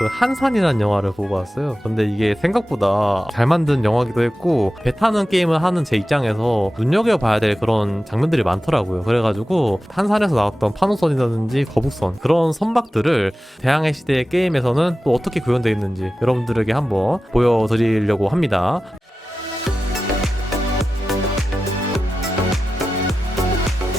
그 한산이라는 영화를 보고 왔어요. 근데 이게 생각보다 잘 만든 영화기도 했고 배 타는 게임을 하는 제 입장에서 눈여겨봐야 될 그런 장면들이 많더라고요. 그래가지고 한산에서 나왔던 파노선이라든지 거북선 그런 선박들을 대항해 시대의 게임에서는 또 어떻게 구현되어 있는지 여러분들에게 한번 보여드리려고 합니다.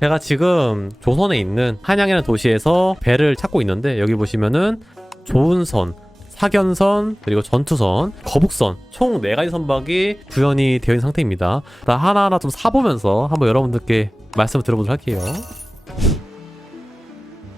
제가 지금 조선에 있는 한양이라는 도시에서 배를 찾고 있는데 여기 보시면은 조은선, 사견선, 그리고 전투선, 거북선 총 4가지 선박이 구현이 되어 있는 상태입니다. 나 하나하나 좀 사보면서 한번 여러분들께 말씀을 들어보도록 할게요.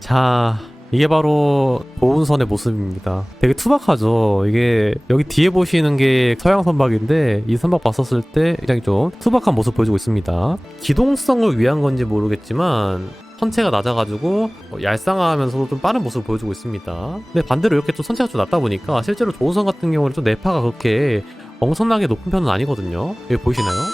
자, 이게 바로 보은선의 모습입니다. 되게 투박하죠. 이게 여기 뒤에 보시는 게 서양 선박인데 이 선박 봤었을 때 굉장히 좀 투박한 모습 보여주고 있습니다. 기동성을 위한 건지 모르겠지만 선체가 낮아가지고 어, 얄쌍하면서도 좀 빠른 모습을 보여주고 있습니다. 근데 반대로 이렇게 좀 선체가 좀 낮다 보니까 실제로 조은선 같은 경우는 좀 내파가 그렇게 엄청나게 높은 편은 아니거든요. 여기 보이시나요?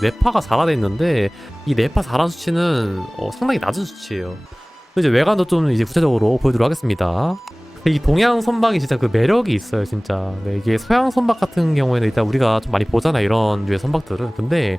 네, 내파가 4가 돼 있는데 이 내파 4란 수치는 어, 상당히 낮은 수치예요. 이제 외관도 좀 이제 구체적으로 보여드리도록 하겠습니다. 이 동양 선박이 진짜 그 매력이 있어요, 진짜. 네, 이게 서양 선박 같은 경우에는 일단 우리가 좀 많이 보잖아, 이런 류의 선박들은. 근데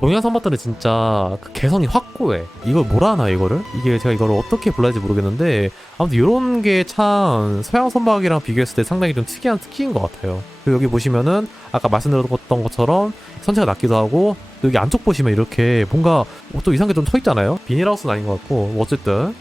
동양 선박들은 진짜 그 개성이 확고해. 이걸 뭐라 하나, 이거를? 이게 제가 이걸 어떻게 불러야 할지 모르겠는데, 아무튼 이런 게 참 서양 선박이랑 비교했을 때 상당히 좀 특이한 특기인 것 같아요. 그리고 여기 보시면은, 아까 말씀드렸던 것처럼 선체가 낮기도 하고, 또 여기 안쪽 보시면 이렇게 뭔가 또 이상하게 좀쳐 있잖아요? 비닐하우스는 아닌 것 같고, 뭐 어쨌든.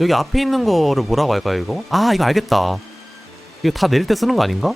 여기 앞에 있는 거를 뭐라고 할까요, 이거? 아, 이거 알겠다. 이거 다 내릴 때 쓰는 거 아닌가?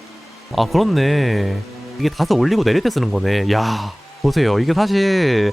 아, 그렇네. 이게 다섯 올리고 내릴 때 쓰는 거네. 야, 보세요. 이게 사실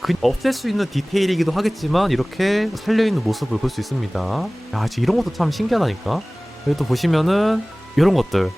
그 없앨 수 있는 디테일이기도 하겠지만 이렇게 살려있는 모습을 볼 수 있습니다. 야, 진짜 이런 것도 참 신기하다니까. 여기 또 보시면은 이런 것들.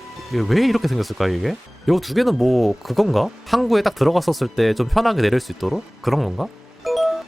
왜 이렇게 생겼을까, 이게? 요두 개는 뭐 그건가? 항구에 딱 들어갔었을 때 좀 편하게 내릴 수 있도록? 그런 건가?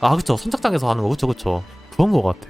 아, 그쵸. 선착장에서 하는 거, 그쵸, 그쵸. 그런 거 같아.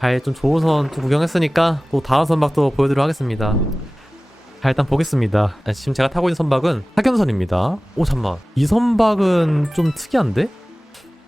잘 좀 좋은 선 또 구경했으니까 또 다음 선박도 보여드리도록 하겠습니다. 자 일단 보겠습니다. 아, 지금 제가 타고 있는 선박은 사견선입니다. 오 잠만 이 선박은 좀 특이한데?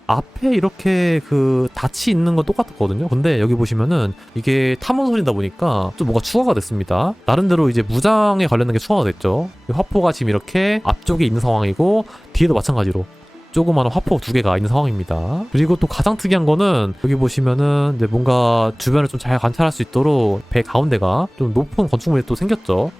앞에 이렇게 그 닻이 있는 건 똑같았거든요. 근데 여기 보시면은 이게 탐험선이다 보니까 좀 뭔가 추가가 됐습니다. 나름대로 이제 무장에 관련된 게 추가가 됐죠. 이 화포가 지금 이렇게 앞쪽에 있는 상황이고 뒤에도 마찬가지로 조그마한 화포 두 개가 있는 상황입니다. 그리고 또 가장 특이한 거는 여기 보시면은 뭔가 주변을 좀 잘 관찰할 수 있도록 배 가운데가 좀 높은 건축물이 또 생겼죠.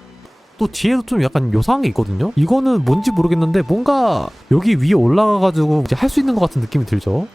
또 뒤에도 좀 약간 요상한 게 있거든요. 이거는 뭔지 모르겠는데 뭔가 여기 위에 올라가가지고 이제 할 수 있는 것 같은 느낌이 들죠.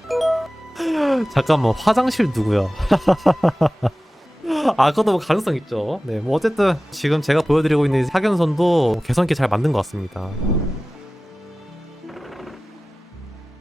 잠깐만 화장실 누구야? 아 그것도 뭐 가능성 있죠. 네, 뭐 어쨌든 지금 제가 보여드리고 있는 이 사견선도 개성 있게 잘 만든 것 같습니다.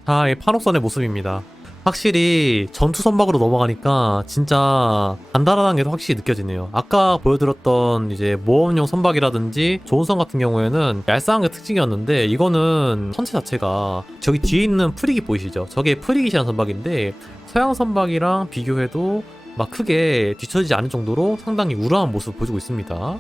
자, 이 판옥선의 모습입니다. 확실히 전투 선박으로 넘어가니까 진짜 간단한 게 확실히 느껴지네요. 아까 보여드렸던 이제 모험용 선박이라든지 조은선 같은 경우에는 얄쌍한 게 특징이었는데 이거는 선체 자체가 저기 뒤에 있는 프리기 보이시죠? 저게 프리기시라는 선박인데 서양 선박이랑 비교해도 막 크게 뒤처지지 않을 정도로 상당히 우아한 모습을 보여주고 있습니다.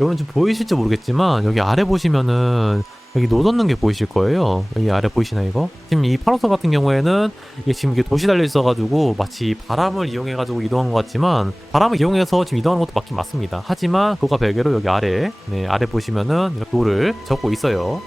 여러분 지금 보이실지 모르겠지만 여기 아래 보시면은 여기 노 젓는 게 보이실 거예요. 여기 아래 보이시나 이거? 지금 이 파노선 같은 경우에는 이게 지금 이게 도시 달려 있어가지고 마치 바람을 이용해가지고 이동한 것 같지만 바람을 이용해서 지금 이동하는 것도 맞긴 맞습니다. 하지만 그거와 별개로 여기 아래 네 아래 보시면은 이렇게 노를 적고 있어요.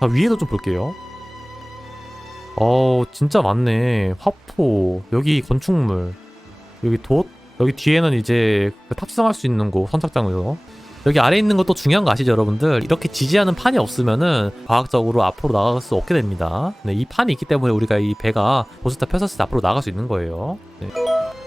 자, 위에도 좀 볼게요. 어 진짜 많네. 화포 여기 건축물 여기 돛 여기 뒤에는 이제 그 탑승할 수 있는 곳 선착장으로 여기 아래 있는 것도 중요한 거 아시죠 여러분들? 이렇게 지지하는 판이 없으면은 과학적으로 앞으로 나갈 수 없게 됩니다. 네, 이 판이 있기 때문에 우리가 이 배가 보스타 펴섰을 때 앞으로 나갈 수 있는 거예요. 네.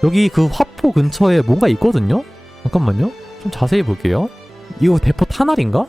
여기 그 화포 근처에 뭔가 있거든요? 잠깐만요. 좀 자세히 볼게요. 이거 대포 타날인가?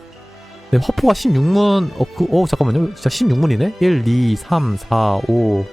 네 화포가 16문 어, 그, 어 잠깐만요. 진짜 16문이네? 1 2 3 4 5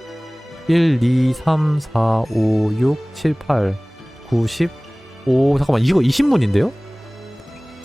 1 2 3 4 5 6 7 8 9 10 오 잠깐만. 이거 20문인데요?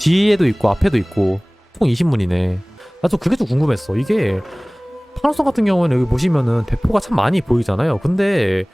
뒤에도 있고 앞에도 있고 총 20문이네. 나도 그게 좀 궁금했어. 이게 파노선 같은 경우에는 여기 보시면은 대포가 참 많이 보이잖아요. 근데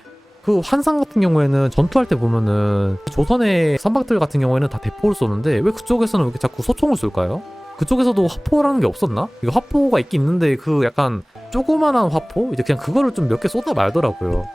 그 환상 같은 경우에는 전투할 때 보면은 조선의 선박들 같은 경우에는 다 대포를 쏘는데 왜 그쪽에서는 왜 이렇게 자꾸 소총을 쏠까요? 그쪽에서도 화포라는 게 없었나? 이거 화포가 있긴 있는데 그 약간 조그만한 화포? 이제 그냥 그거를 좀 몇 개 쏟아 말더라고요.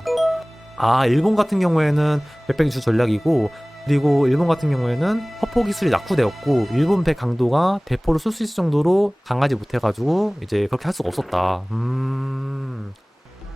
아 일본 같은 경우에는 백백 주 전략이고 그리고 일본 같은 경우에는 허포 기술이 낙후되었고 일본 배 강도가 대포를 쏠 수 있을 정도로 강하지 못해가지고 이제 그렇게 할 수가 없었다. 음.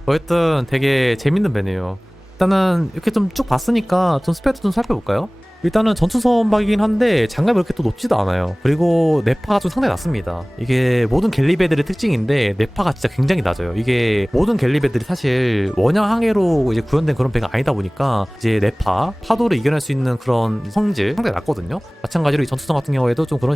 어쨌든 되게 재밌는 배네요. 일단은 이렇게 좀 쭉 봤으니까 좀 스펙도 좀 살펴볼까요? 일단은 전투 선박이긴 한데 장갑이 그렇게 또 높지도 않아요. 그리고 네파가 좀 상당히 낮습니다. 이게 모든 갤리배들의 특징인데 네파가 진짜 굉장히 낮아요. 이게 모든 갤리배들이 사실 원형 항해로 이제 구현된 그런 배가 아니다 보니까 이제 네파 파도를 이겨낼 수 있는 그런 성질 상당히 낮거든요. 마찬가지로 이 전투선 같은 경우에도 좀 그런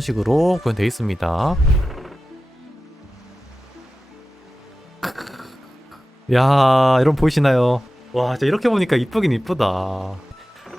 식으로 구현되어 있습니다. 야, 여러분 보이시나요? 와, 진짜 이렇게 보니까 이쁘긴 이쁘다.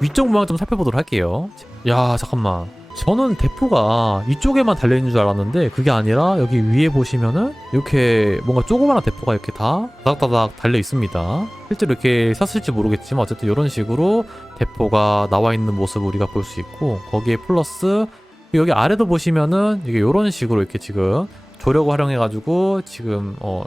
위쪽 모양 좀 살펴보도록 할게요. 야, 잠깐만. 저는 대포가 이쪽에만 달려있는 줄 알았는데 그게 아니라 여기 위에 보시면은 이렇게 뭔가 조그마한 대포가 이렇게 다 다닥다닥 달려 있습니다. 실제로 이렇게 샀을지 모르겠지만 어쨌든 이런 식으로 대포가 나와 있는 모습을 우리가 볼 수 있고 거기에 플러스 여기 아래도 보시면은 이게 이런 식으로 이렇게 지금 조력을 활용해가지고 지금 어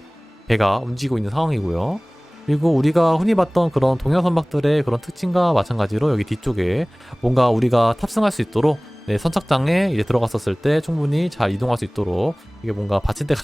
배가 움직이고 있는 상황이고요. 그리고 우리가 흔히 봤던 그런 동양 선박들의 그런 특징과 마찬가지로 여기 뒤쪽에 뭔가 우리가 탑승할 수 있도록 네, 선착장에 이제 들어갔었을 때 충분히 잘 이동할 수 있도록 이게 뭔가 받침대가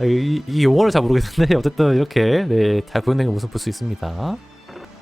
아, 이, 이 용어를 잘 모르겠는데 어쨌든 이렇게 네, 잘 구현된 모습 볼 수 있습니다.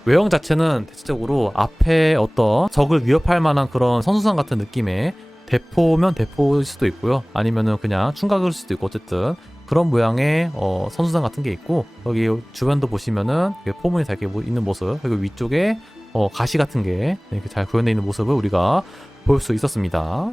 외형 자체는 대체적으로 앞에 어떤 적을 위협할 만한 그런 선수상 같은 느낌의 대포면 대포일 수도 있고요. 아니면은 그냥 충각일 수도 있고 어쨌든 그런 모양의 어, 선수상 같은 게 있고 여기 주변도 보시면은 포문이 다 이렇게 모- 있는 모습 그리고 위쪽에 어, 가시 같은 게 이렇게 잘 구현되어 있는 모습을 우리가 볼 수 있었습니다.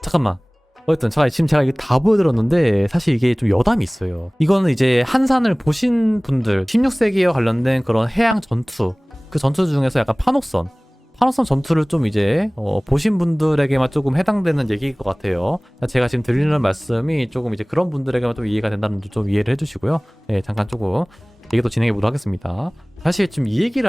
잠깐만. 어쨌든 제가 지금 제가 이게 다 보여드렸는데 사실 이게 좀 여담이 있어요. 이거는 이제 한산을 보신 분들 16세기와 관련된 그런 해양 전투 그 전투 중에서 약간 판옥선 판옥선 전투를 좀 이제 어, 보신 분들에게만 조금 해당되는 얘기일 것 같아요. 제가 지금 드리는 말씀이 조금 이제 그런 분들에게만 좀 이해가 된다는 점 좀 이해를 해주시고요. 네, 잠깐 조금 얘기도 진행해 보도록 하겠습니다. 사실 지금 이 얘기를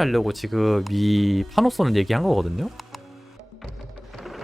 하려고 지금 이 판옥선을 얘기한 거거든요.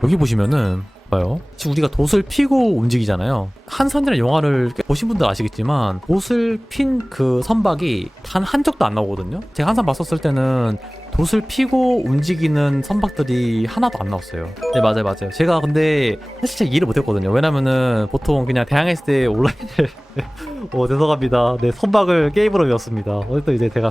여기 보시면은 봐요. 지금 우리가 돛을 피고 움직이잖아요. 한산이라는 영화를 꽤 보신 분들 아시겠지만 돛을 핀 그 선박이 단 한 적도 안 나오거든요. 제가 한산 봤었을 때는 돛을 피고 움직이는 선박들이 하나도 안 나왔어요. 네 맞아요 맞아요. 제가 근데 사실 잘 이해를 못했거든요. 왜냐면은 보통 그냥 대항해 있을 때 온라인을 어 죄송합니다. 네 선박을 게임으로 배웠습니다. 어쨌든 이제 제가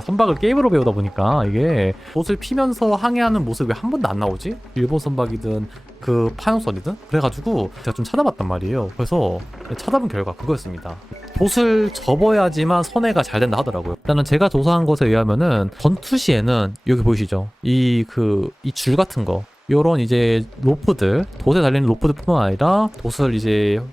선박을 게임으로 배우다 보니까 이게 돛을 피면서 항해하는 모습이 왜 한 번도 안 나오지? 일본 선박이든 그 파용선이든 그래가지고 제가 좀 찾아봤단 말이에요. 그래서 찾아본 결과 그거였습니다. 돛을 접어야지만 선회가 잘 된다 하더라고요. 일단은 제가 조사한 것에 의하면은 전투 시에는 여기 보이시죠? 이 그 이 줄 같은 거 요런 이제 로프들 돛에 달리는 로프들뿐만 아니라 돛을 이제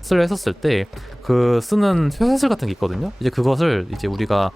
쓸 했었을 때 그 쓰는 쇠사슬 같은 게 있거든요. 이제 그것을 이제 우리가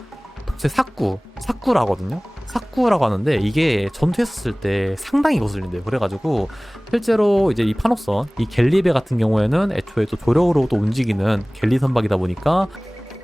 돛의 삭구 삭구라 하거든요. 삭구라고 하는데 이게 전투했었을 때 상당히 거슬린대요. 그래가지고 실제로 이제 이 판옥선, 이 갤리베 같은 경우에는 애초에 또 조력으로 또 움직이는 갤리 선박이다 보니까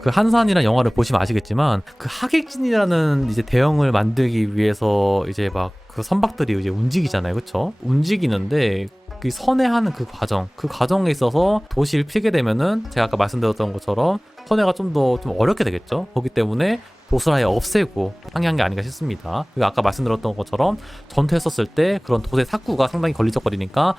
그 한산이라는 영화를 보시면 아시겠지만 그 하객진이라는 이제 대형을 만들기 위해서 이제 막 그 선박들이 이제 움직이잖아요, 그렇죠? 움직이는데 그 선회하는 그 과정, 그 과정에 있어서 도시를 피게 되면은 제가 아까 말씀드렸던 것처럼 선회가 좀 더좀 어렵게 되겠죠. 그렇기 때문에 아예 없애고 항해한 게 아닌가 싶습니다. 그리고 아까 말씀드렸던 것처럼 전투했었을 때 그런 돛의 삭구가 상당히 걸리적거리니까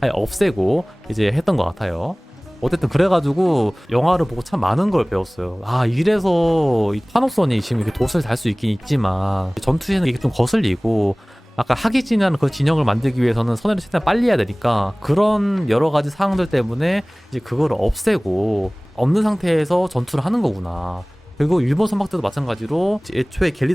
아예 없애고 이제 했던 것 같아요. 어쨌든 그래가지고 영화를 보고 참 많은 걸 배웠어요. 아 이래서 이 판옥선이 지금 이렇게 돛을 달수 있긴 있지만 전투에는 이게 좀 거슬리고 아까 하기진이라는 그 진영을 만들기 위해서는 선회를 최대한 빨리 해야 되니까 그런 여러 가지 사항들 때문에 이제 그거를 없애고 없는 상태에서 전투를 하는 거구나. 그리고 일본 선박들도 마찬가지로 애초에 갤리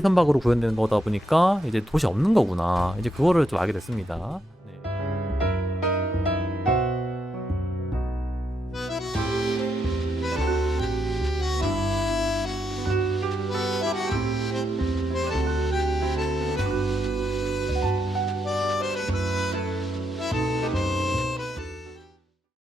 선박으로 구현되는 거다 보니까 이제 도시 없는 거구나. 이제 그거를 좀 알게 됐습니다.